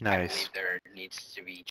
I Nice. believe there needs to be.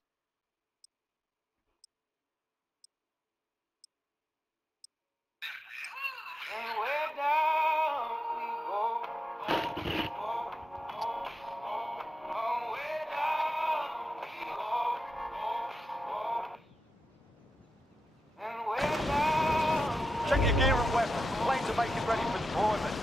Check your gear and weapons. Planes are making ready for deployment.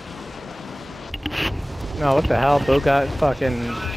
No, what the hell? Boo got fucking.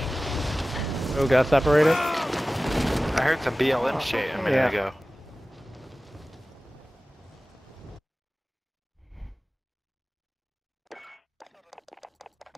Oh, Boo got separated? I heard some BLM shit a minute Yeah. ago.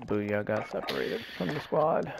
Booyah got separated from the squad.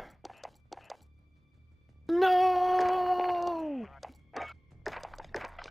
No.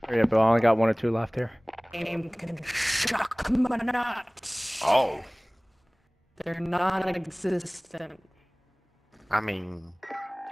Oh, Yeah, but I only got one or two left here. Game can shock my nuts. Oh. They're non-existent. I mean,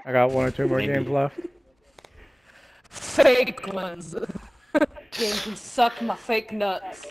I got one or two more Maybe. games left. Fake ones. Game can suck my fake nuts.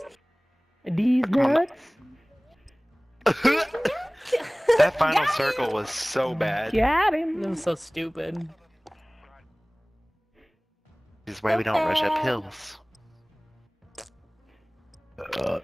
These nuts? that final circle was so bad. Got him. I'm so stupid. This is why we don't rush up hills. Sexy.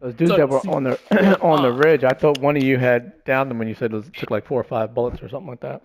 Those dudes that were on the on the ridge, I thought one of you had downed them when you said it was, took like four or five bullets or something like that.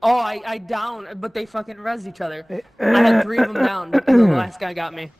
Oh, I, I down, but they fucking res each other. I had three of them down. because the last guy got me.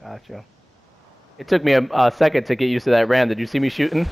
Gotcha. It took me a, a second to get used to that ram. Did you see me shooting?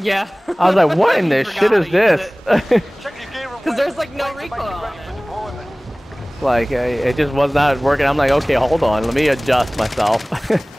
Yeah. I was like, what in the Forgot shit is this? it. Check your gear and weapons. Cause there's like no recoil making on ready it. for deployment. like, uh, it just was not working. I'm like, okay, hold on. Let me adjust myself.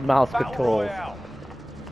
old mouse Battle controls. Royale.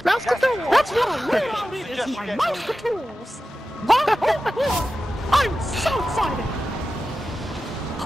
Mouse Cthulhu. That's what I'm it is my Mouse Cthulhu's. I'm so excited.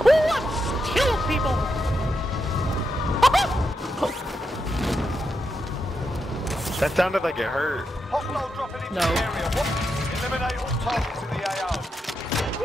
Let's kill people. That sounded like it hurt. Hostile dropping into No. the area. What? Eliminate all targets in the AO.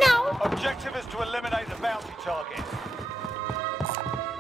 no. Objective is to eliminate the bounty target.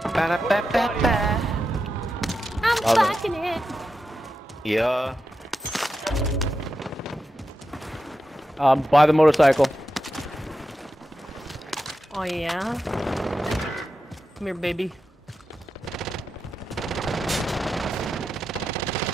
Ba-da-ba-ba-ba. I'm Love it. fucking it. Yeah. Um, buy the motorcycle. Oh yeah. Come here, baby.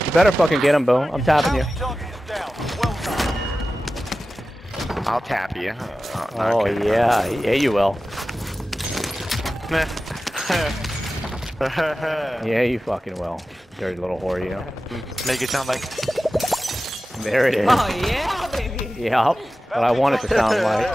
You better fucking get him, Bo. I'm tapping you. Bounty target is down. Well done. I'll tap you. Uh, Oh okay. yeah, yeah you will. Yeah, you fucking will. Dirty little whore, you know. Make it sound like. There it is. Oh yeah, baby. Yep. What I want it to sound like.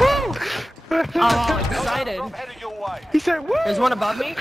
Oh, I'm excited. Drop headed your way. He said what? There's one above me.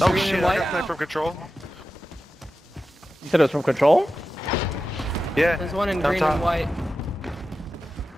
Oh shit! and I white. got sniper control. You said it was from control? Yeah. There's one in on green top. and white.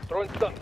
Throwing stun.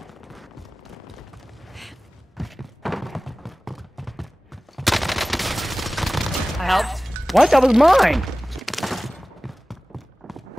helped. What? That was mine!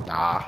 Nah.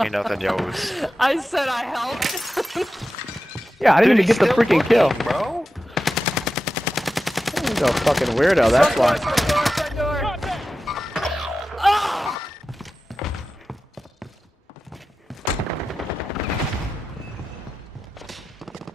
Ain't nothing yours. I said I helped. yeah, I didn't Dude, even get the freaking looking, kill. bro. He's a fucking weirdo, that's why. Ah.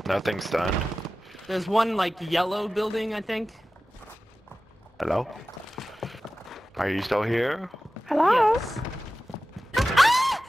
Nothing's done. There's one, like, yellow building, I think. Hello? Are you still here? Hello. Yes. Ah!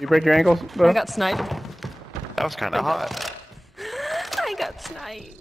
You break your ankles, bro? I got sniped. That was kind of hot. I got sniped.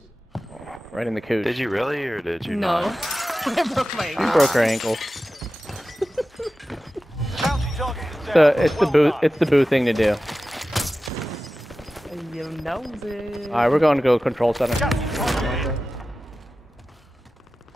Right in the cooch. Did you really, or did you No. not? I broke my You broke her ankle. Bounty target is It's down. the it's boo done. it's the boo thing to do. You knows it. All right, we're going to go control center.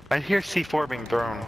Gas is targeted. I hear C4 being thrown.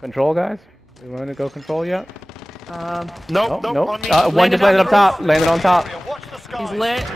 Control, guys. We want to go control yet? Um, Nope, Nope, nope, nope. on. Uh, one Landed just landed on up the top. Landed on top. Area, Watch the skies. he's lit.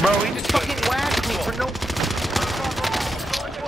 Bro, he just fucking whacked me for no...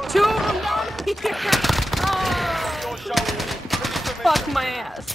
Two of them down here. Oh, Your shoulders. Finish the mission. fuck my ass.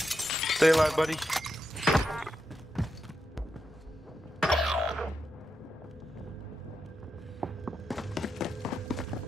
Stay alive, buddy.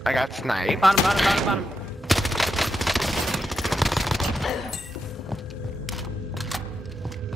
I got sniped. Bottom, bottom, bottom, bottom.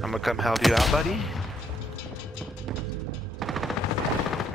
I'm gonna come help you out, buddy.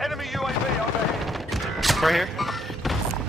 Enemy UAV overhead. Right here.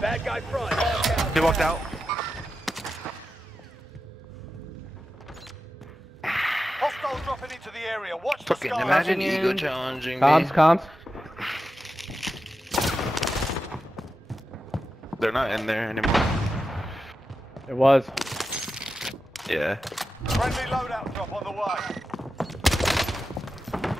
Bad guy front. He walked out. Hostiles dropping into the area. Watch the Fucking skies. imagine ego challenging Comms, me. comms. They're not in there anymore. It was. Yeah. Friendly loadout drop on the way.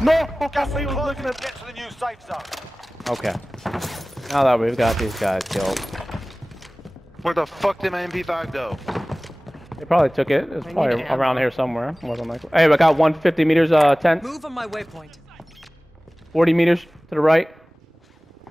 No! Gas is closing. Get to the new safe zone. Okay. Now that we've got these guys killed, Where the fuck did my MP5 go? They probably took it. It's probably around here somewhere. More than likely. Hey, I got 150 meters uh tent. Move on my waypoint. 40 meters to the right.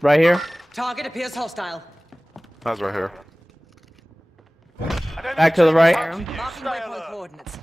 Right here. Target appears hostile. That's right here. Back to the right. targeting you. Marking waypoint coordinates.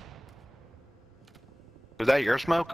Was that your smoke?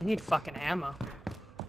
I need fucking ammo.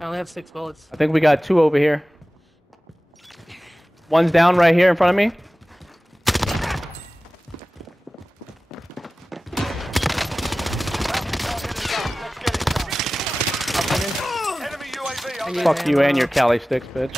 I only have six bullets. I think we got two over here. One's down right here in front of me. Target is up. Let's get it done. Enemy UAV I overhead. use Fuck you and your Kali sticks, bitch.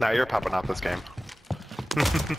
Now you're popping out this game.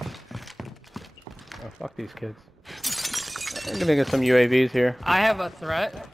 Oh, fuck these kids. I'm gonna get some UAVs here. I have a threat.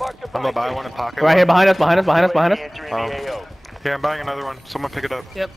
I'm gonna buy one in pocket. Right here, behind us, behind us, behind us, behind us. Um, here, I'm buying another one. Someone pick it up. Yep.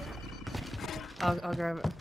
I'll, I'll grab it.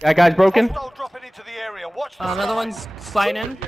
That guy's broken. Into the area. Watch the Uh, another one's sliding.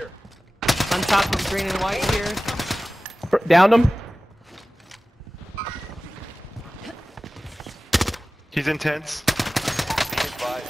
On top of green and white here. Br- Downed him. He's intense.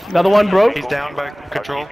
Another one broke. He's down by control.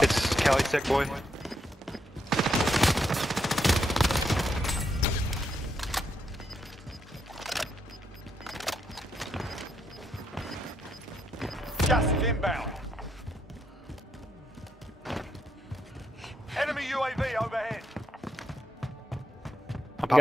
It's Cali Sick Boy.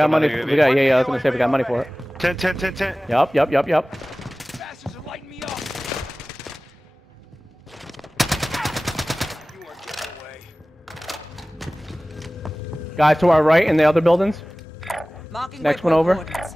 Got popping money. We got UAV. yeah, yeah. I was gonna say we got money for it. 10, 10, 10, 10. Yup, yup, yup, yup. Bastards are lighting me up. You are getting away. Guys to our right in the other buildings. Marking Next one over. coordinates.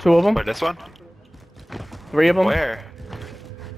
Two of them. Wait, this one? Three of them. Where?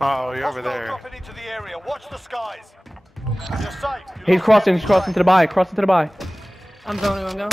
Oh, you're over there. dropping into the area. Watch the skies. You're safe. You He's crossing. He's crossing to the buy. Crossing to the buy. I'm going, I'm going.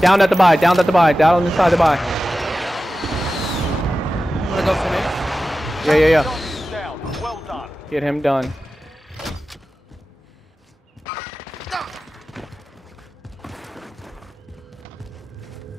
Down at the buy. Down at the buy. Down on the side of the buy. I'm gonna go for me. Yeah, yeah, yeah. Target is down. Well done. Get him done.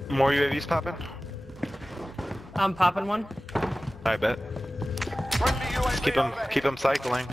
More UAVs popping? I'm popping one. I bet. Keep them, keep them cycling.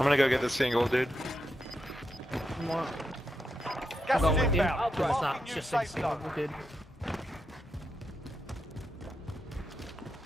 I'm gonna go get the single, dude. More. Gas is inbound. But it's not just a single, dude.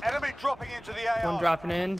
Enemy dropping into the AR. One dropping in.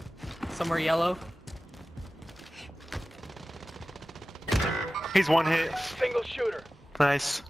Somewhere yellow. He's one hit. Single shooter. Nice.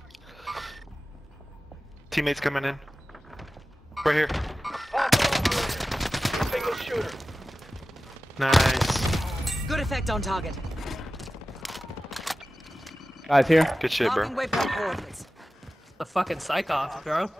Teammates coming in. Right here. Single shooter. Nice. Good effect on target. Guys here. Good shit, bro. Marking waypoint coordinates. The fucking psych off, bro.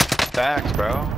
Facts, bro.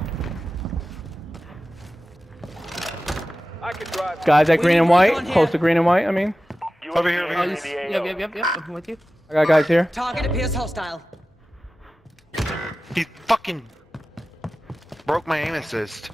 I can drive. Guys at green and white. Close to green and white. I mean. Over here, over Oh, here. you, s- yep, yep, yep, yep. I'm with you. I got guys here. Target appears hostile. He fucking broke my aim assist.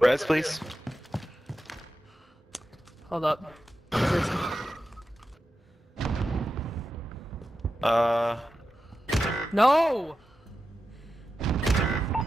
Res, please. Hold up. Uh, No!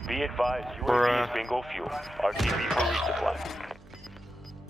Be advised, Bruh. UAV is bingo fuel. RTB for resupply.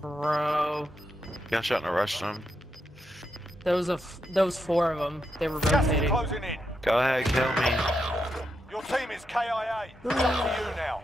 Bro. got shot in a rush them. There was a f- there was four of them. They were Gas is rotating. closing in. Go ahead, kill me. Your team is KIA. It's up to you now.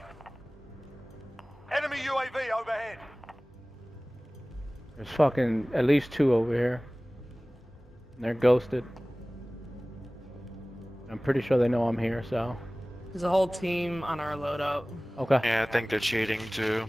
Enemy UAV overhead. There's fucking at least two over here. They're ghosted. I'm pretty sure they know I'm here, so. There's a whole team on our loadout. Okay. Yeah, I think they're cheating too.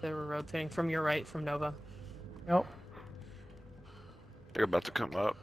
They were rotating from your right, from Nova. Yep. They're about to come up.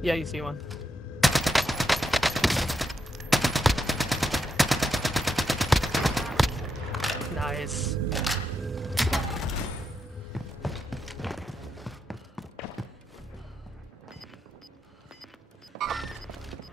Yeah, you see one. Nice.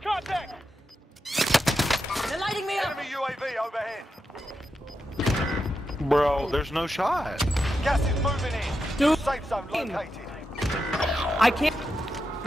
Contact. They're lighting me up. Enemy UAV overhead. Bro, there's no shot. Gas is moving in. Dude. Safe zone located. I can't.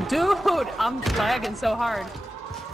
Dude, I'm lagging so hard.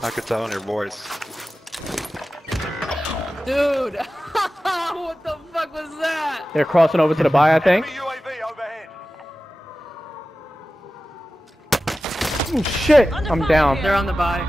I could tell in your voice. Dude, what the fuck was that? They're crossing over to the buy, I think. Enemy UAV overhead. Oh, shit. Under I'm fire down. They're on the buy.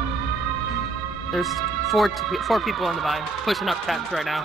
There's four t- four people on the buy, pushing up tents right now.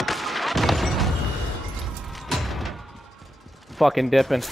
Fucking dipping.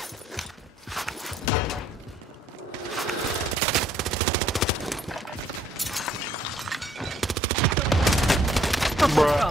Come on.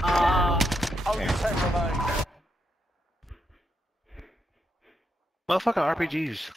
Ten enemies remain. Uh, Only ten remain. Motherfucking RPGs.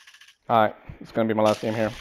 Alright, it's gonna be my last game here.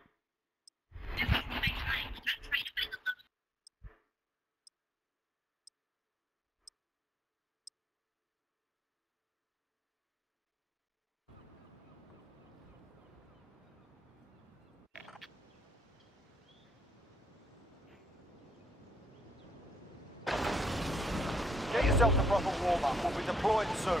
Get yourself a proper warm up. We'll be deployed soon.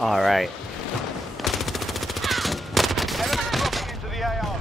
Alright. Enemy dropping into the AR.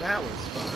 That was fun.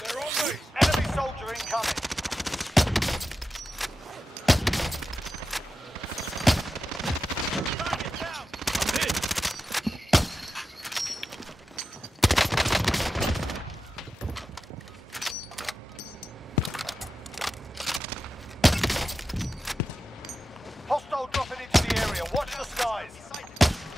They're on me. Enemy soldier incoming. Target down. I'm hit.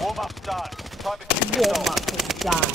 Warm up's done. Time to kick this Warm off. up is done.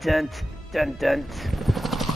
Dun dun dun dun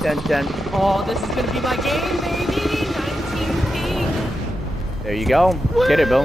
dun dun. Oh, this is gonna be my game, baby. 19 There you go. Get it, Bill.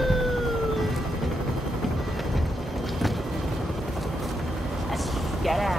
Get it.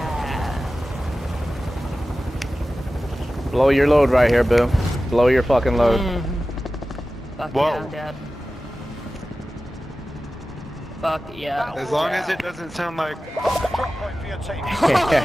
Blow your load right here, Bill. Blow your fucking load. Mm-hmm. Fuck Whoa. yeah, Dad. Fuck yeah. As long as it doesn't sound like. Drop point for your team.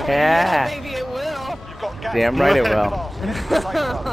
yeah. Maybe it will. You've got. Damn right it will. Fast. Head to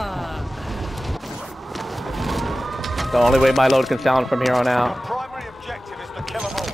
the. The only way my load can sound from here on out. Primary objective is to kill them all.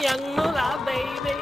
Young moolah, baby.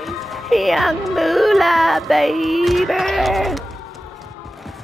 Young moolah, baby.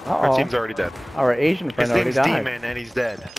Our Uh-oh. team's already dead. Our Asian His friend already name's died. Demon, and he's dead.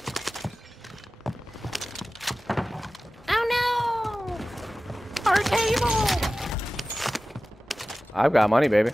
Oh no! Our table! I've got money, baby.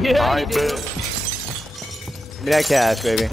Yeah, I you do. bet. Give me that cash, baby.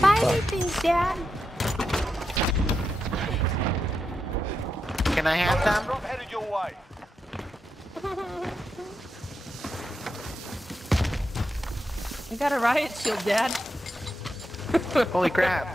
Buy me things, Dad. Can I have some? Drop headed your way. You got a riot shield, Dad. Holy crap.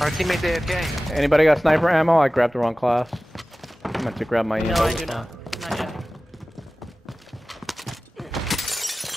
Our teammate AFK. Anybody got sniper ammo? I grabbed the wrong class. I meant to grab my ammo. No. I do not. Not yet.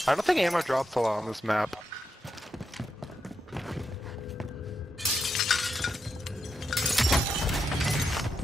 I don't think ammo drops a lot on this map.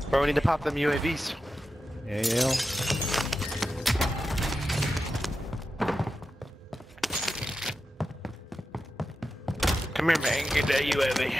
Bro, we need to pop them UAVs. Yeah, yeah. Come here, man. Get that UAV.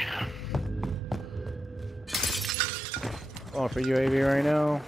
Going for UAV right now.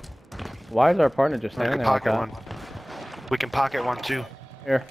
Why is our partner just We standing can there like pocket that? one. We can pocket one too. Here.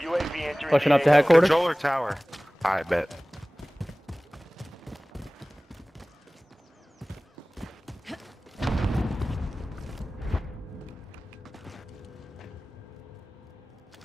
UAV entering Pushing up to headquarters. Controller tower. I bet.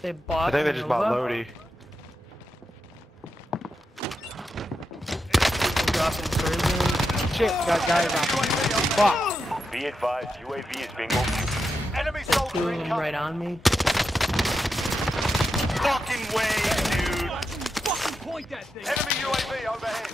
They bought. I think they a just bought Lodi. People dropping prison. Shit, got guys on. Be advised, UAV is being moved. Enemy Two soldier of them right on me. Fucking way, dude. Fucking point that thing. Enemy UAV overhead.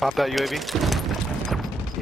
Pop that UAV.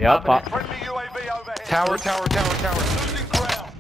Yep. Popping Pop. Friendly UAV overhead. Tower, tower, tower, tower. Losing ground.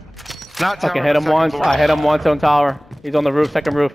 Not tower. Fucking hit him once. floor. I hit him once on tower. He's on the roof, second roof.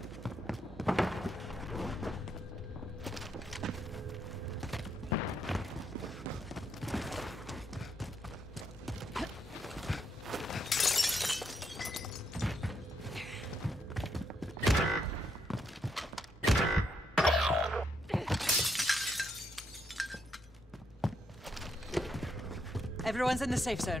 Everyone's in the safe zone.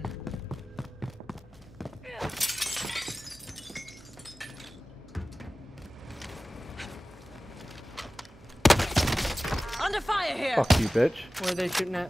Under fire here. Fuck you, bitch. Where are they shooting at?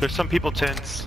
There's some people tense.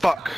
Fuck.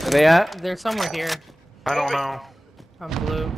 Where they at? They're somewhere here. I don't know. I'm blue.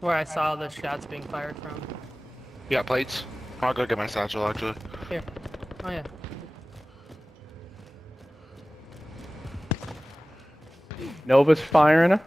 Where I saw the shots being fired from. You got plates? I'll go get my satchel actually. Here. Oh yeah. Nova's firing.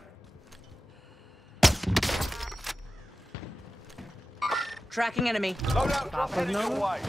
Tracking enemy. Loadout drop of headed your way.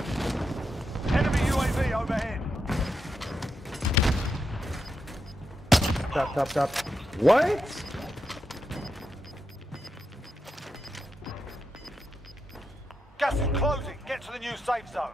Enemy UAV overhead. Stop, stop, stop. What? Safe zone.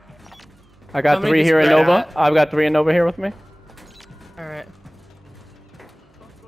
I got Somebody three here in Nova. that. I've got three in Nova here with me. Alright.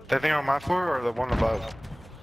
That thing on my floor or the one above?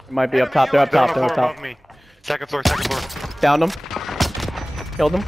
It might be up top. They're up They're on top. the They're up top. me. Second floor, second floor. Downed them. Killed them.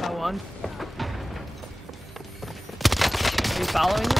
Got one. Are you following him?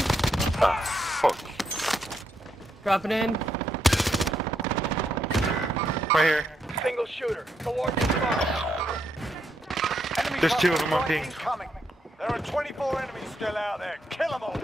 Fuck. Drop it in. Right here. Single shooter. Coordinates marked. Enemy There's two of them on contact ping. incoming. There are 24 enemies still out there. Kill them all.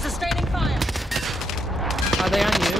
Sustaining fire. Are they on you?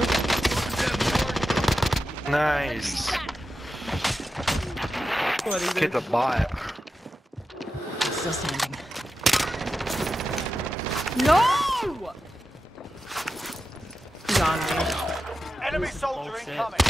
Nice. What is Kid's a bot. Still standing. No! He's on me. Enemy soldier bullshit. incoming.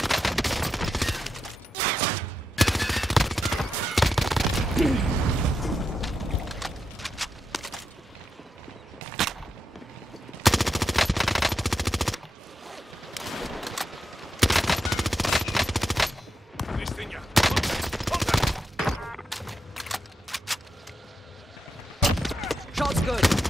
Shot's good.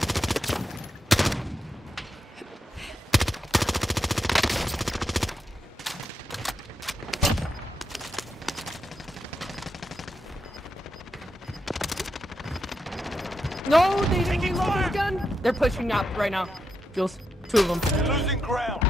No, they didn't reload his gun. They're pushing up right now. Jules, two of them. They're losing ground.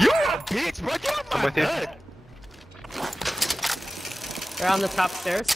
You're a bitch, bro. Get off my with you. head. They're on the top stairs.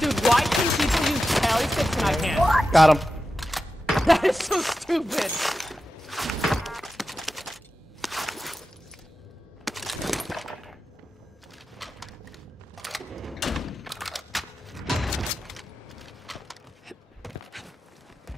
Dude, why can people use tally sticks and I can't? Got him. That is so stupid.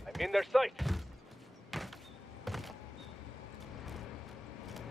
I'm in their sight.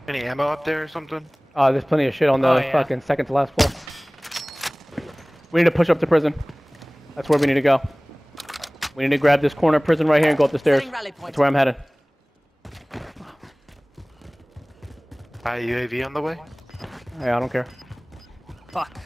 Any ammo up there or something? Uh, there's plenty of shit on the Oh, yeah. fucking second to last floor. We need to push up to prison. That's where we need to go. We need to grab this corner prison right here and go up the stairs. Setting rally point. That's where I'm headed. Hi, UAV on the way? Yeah, I don't care. Fuck.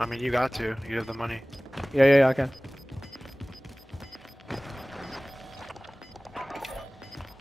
I mean, you got to. You have the money. Yeah, yeah, yeah, I can.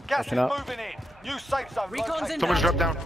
Gas is up. moving in. New safe zone. Recon's located. Someone's inbound. dropped down.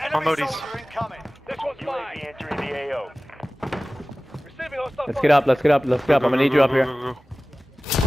Enemy Unload these. soldier incoming. This one's mine. UAV entering the AO. Let's get up, let's get up, let's get up. I'm gonna need you up here.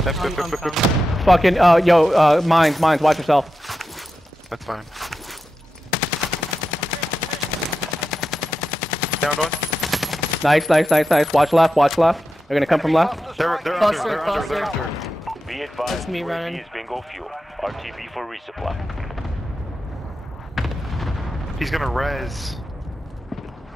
Yep, yep, yep, yep, Fucking, uh, yo, uh, mines, mines, watch yourself. That's fine. Down one. Nice, nice, nice, nice. Watch left, watch left. They're gonna come from left. They're, they're Cluster, under, they're under, cluster. they're under. Be advised, That's me running. is bingo fuel. RTB for resupply. He's gonna res.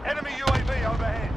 Enemy UAV overhead.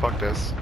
Fuck this.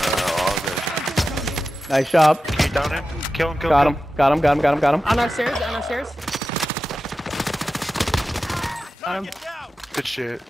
Oh, all good. Nice job. Can you down him? Kill him, kill Got him. him, got him, got him, got him, got him. On our stairs, on our stairs. Got him. Good shit.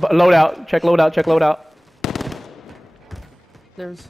B- Loadout, check loadout, check loadout. There's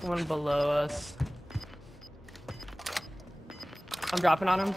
one below us. I'm dropping on him.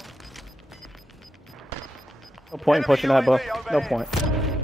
No point in pushing that, bro. No point.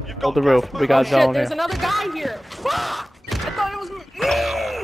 You've Hold the roof. We got oh, Shit, zone there's here. another guy here. Fuck! I thought it was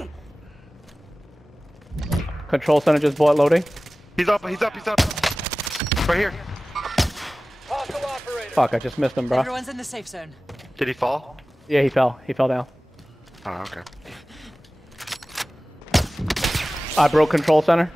me. Control center just bought loading. He's up, he's up, he's up. Right here. Fuck, I just missed him, bro. Everyone's in the safe zone. Did he fall? Yeah, he fell. He fell down. Oh, okay. I broke control center.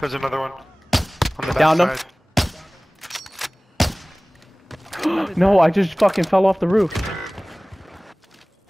There's another one. On the back Downed him. No, I just fucking fell off the roof.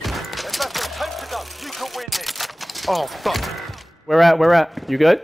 Let's have some tape to go. You can win this. Oh, fuck. Where at? Where at? You good?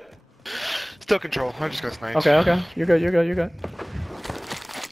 Still control. I just got sniped. Okay, okay. You're good. You're good. You're good.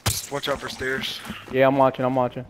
Just watch out for stairs. Yeah, I'm watching. I'm watching.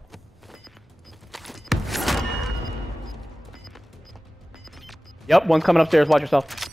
Yep, one's coming upstairs. Watch yourself.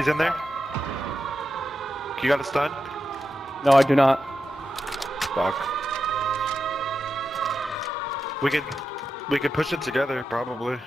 He's in there. You got a stun? No, I do not. Fuck. We could, we could push it together, probably.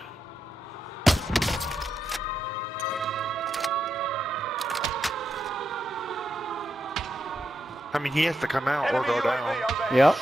I mean, he has to come out or go down. Yep.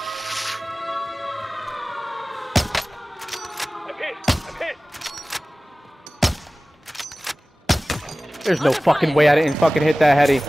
There's no oh, fucking way I didn't fucking hit that heady.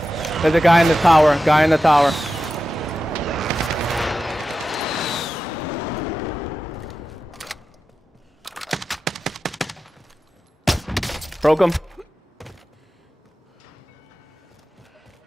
There's a guy in the tower. Guy in the tower. Broke him.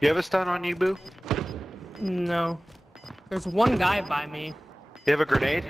You have a stun on you, Boo? No. There's one guy by me. You have a grenade?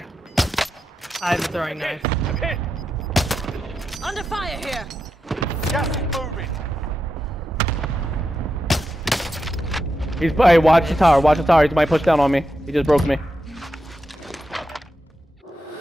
I have a throwing knife. I'm hit. Under fire here. Gas is moving. He's hey, watch the tower. Watch the tower. He might push down on me. He just broke me.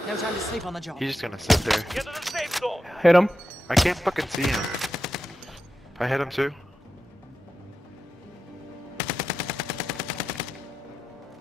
No time to sleep on the job. He's just gonna sit there. Get to the safe zone. Hit him. I can't fucking see him. I hit him too.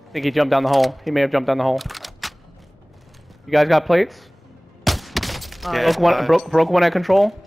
I think he jumped down the hole. He may have jumped down the hole. You guys got plates? Yeah, Broke one. uh, broke broke one at control.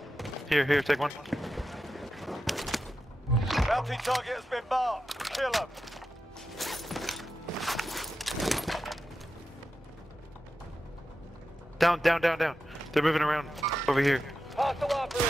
Here, here, take one. Bounty target has been marked. Kill him. Down, down, down, down. They're moving around over here. Hostile operator.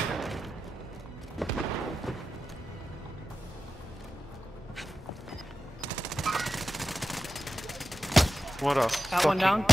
What a Got fucking... one down.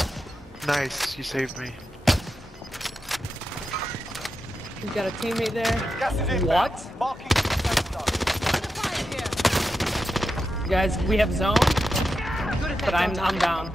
Nice, you saved me. He's got a teammate there. Gas is inbound. What? Marking the safe zone. Under fire. Guys, we have zone, but I'm I'm down.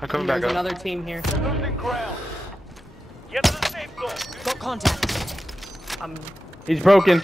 I'm coming There's back up. another team here. Get to the safe zone. Got contact. I'm He's broken.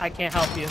I can't help you.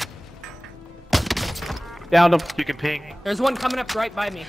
Down him. You can ping. There's one coming up right by me.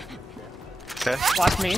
Okay. Watch me.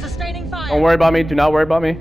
Sustaining fire. Don't worry about me. Do not worry about me.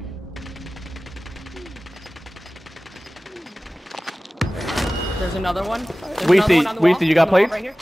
There's another one. There's We see- one on the we see, you got on plates? Right here.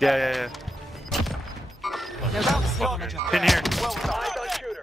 Yeah, yeah, No time to sleep on the job. yeah. In here.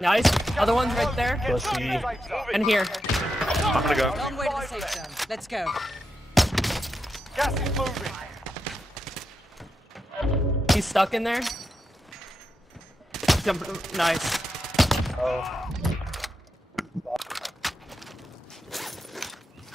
Nice. Other one's right there. Get to the safe zone. And here. I'm gonna go. Long way to the safe zone. Let's go. Gas is moving. He's stuck in there. Jump. Nice.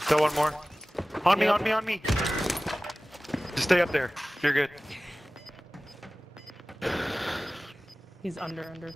Still one more. On me, on me, on me. Just stay up there. You're good. He's under under.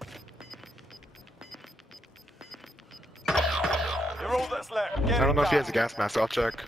You're all that's left. Get I don't it know if he has a gas mask. I'll check.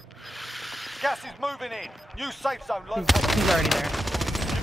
Gas is moving in. New safe zone He's, located. he's already there.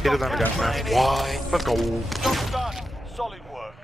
He doesn't have a gas mask. Why? Let's go. Job done. Solid work.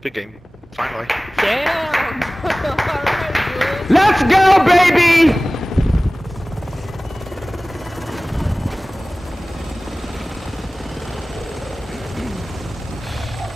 Good game. Finally. Damn. Alright, Jules. Let's go, baby!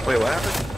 Wait, what happened?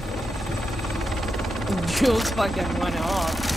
Jules fucking went off.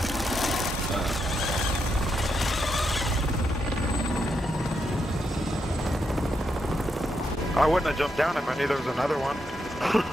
I wouldn't have jumped down if I knew there was another one.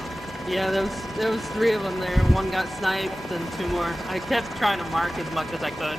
Yeah, there was there was three of them there. One got sniped and two more. I kept trying to mark as much as I could.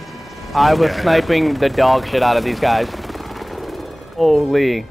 I was Yeah. sniping the dog shit out of these guys. Holy.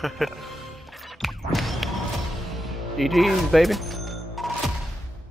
GG's, baby.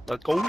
Let's go. Let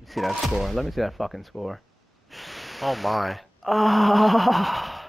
me see that score. Let me see that fucking score. Oh my. Ah.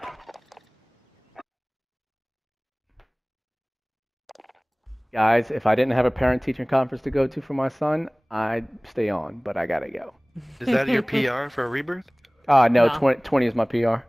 Guys, if I didn't have a parent-teacher conference to go to for my son, I'd stay on, but I gotta go. Is that your PR for a rebirth? Ah, no, No. 20, 20 is my PR.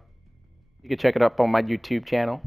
You can check it up on my YouTube channel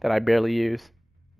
that I barely use.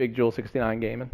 Big Jewel 69 Gaming.